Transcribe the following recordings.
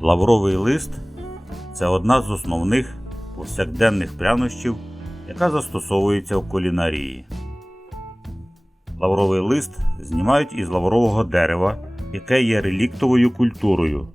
Лавровий лист це одна з основних повсякденних прянощів, яка застосовується в кулінарії. Лавровий лист знімають із лаврового дерева, яке є реліктовою культурою,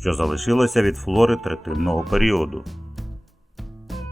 що залишилася від флори третинного періоду.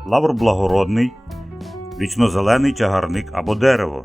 Лавр благородний, вічнозелений чагарник або дерево,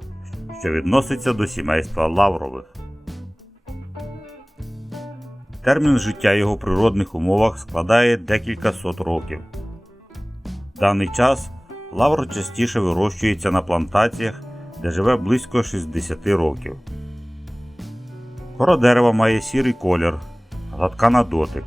що відноситься до сімейства лаврових. Термін життя його природних умовах складає декілька сот років. В даний час лавр частіше вирощується на плантаціях, де живе близько 60 років. Кора дерева має сірий колір, гладка на дотик.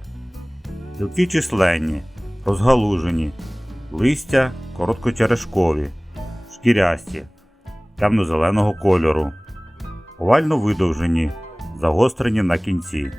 Гілки численні, розгалужені, листя короткочерешкові, шкірясті, темно-зеленого кольору, овально видовжені, загострені на кінці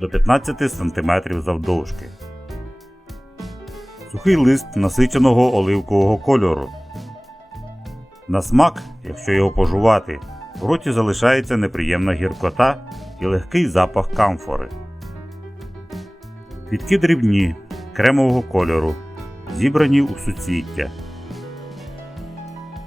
до 15 см завдовжки. Сухий лист насиченого оливкового кольору. На смак, якщо його пожувати, в роті залишається неприємна гіркота і легкий запах камфори. Квітки дрібні, кремового кольору, зібрані у суцвіття.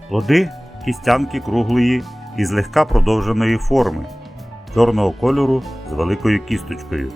Плоди кістянки круглої і злегка продовженої форми, чорного кольору з великою кісточкою.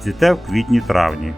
Цвіте в квітні-травні,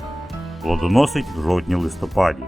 плодоносить в жовтні-листопаді.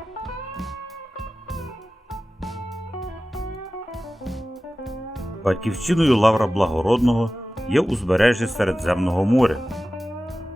Батьківщиною лавра благородного є узбережжя Середземного моря.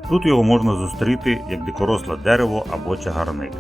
Тут його можна зустріти як дикоросле дерево або чагарник.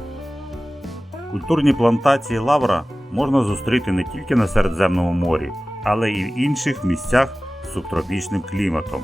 Культурні плантації лавра можна зустріти не тільки на Середземному морі, але й в інших місцях субтропічним кліматом.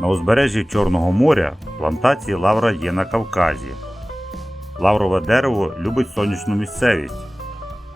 На узбережжі Чорного моря плантації лавра є на Кавказі. Лаврове дерево любить сонячну місцевість,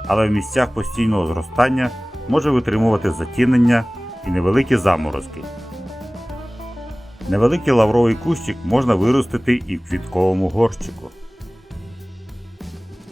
але в місцях постійного зростання може витримувати затінення і невеликі заморозки. Невеликий лавровий кущик можна виростити і в квітковому горщику.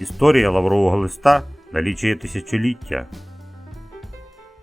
Історія лаврового листа налічує тисячоліття.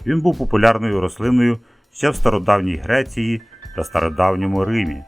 Він був популярною рослиною ще в стародавній Греції та стародавньому Римі.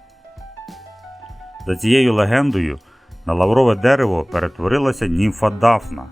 За цією легендою на лаврове дерево перетворилася німфа Дафна,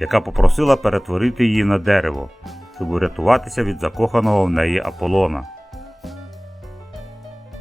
яка попросила перетворити її на дерево, щоб урятуватися від закоханого в неї Аполлона.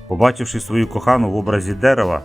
Побачивши свою кохану в образі дерева,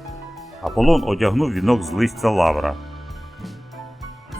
Аполлон одягнув вінок з листя лавра.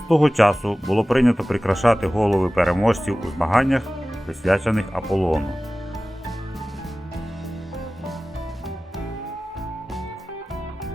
Того часу було прийнято прикрашати голови переможців у змаганнях, присвячених Аполлону.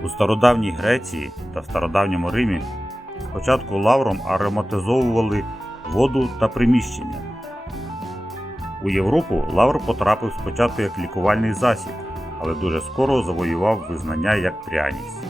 У стародавній Греції та стародавньому Римі спочатку лавром ароматизовували воду та приміщення. У Європу лавр потрапив спочатку як лікувальний засіб, але дуже скоро завоював визнання як пряність.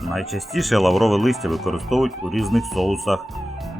Найчастіше лаврове листя використовують у різних соусах,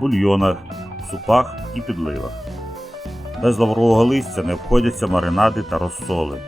бульйонах, супах і підливах. Без лаврового листя не обходяться маринади та розсоли.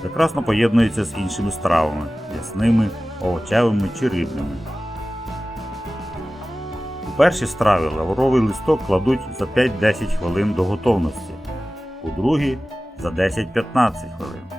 Прекрасно поєднується з іншими стравами м'ясними, овочевими чи рибними. У першій страві лавровий листок кладуть за 5-10 хвилин до готовності, у другій за 10-15 хвилин.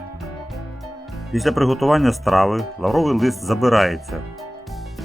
Після приготування страви лавровий лист забирається,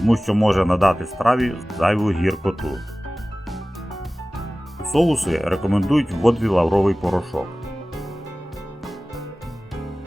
тому що може надати страві зайву гіркоту. У соуси рекомендують вводити лавровий порошок.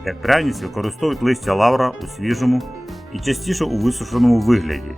Як пряність використовують листя лавра у свіжому і частіше у висушеному вигляді,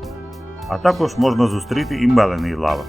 а також можна зустріти і мелений лавр,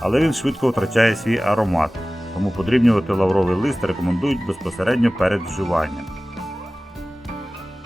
але він швидко втрачає свій аромат, тому подрібнювати лавровий лист рекомендують безпосередньо перед вживанням.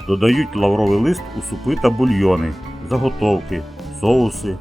Додають лавровий лист у супи та бульйони, заготовки, соуси,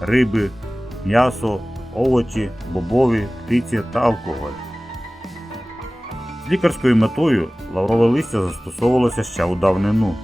риби, м'ясо, овочі, бобові, птиці та алкоголь. З лікарською метою лаврове листя застосовувалося ще у давнину.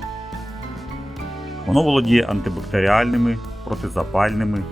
Воно володіє антибактеріальними, протизапальними,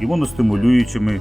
імуностимулюючими,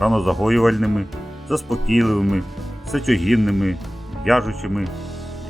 ранозагоювальними, заспокійливими, сечогінними, в'яжучими,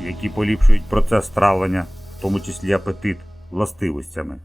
які поліпшують процес травлення, тому числі апетит, властивостями.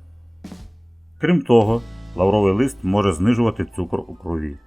Крім того, лавровий лист може знижувати цукор у крові.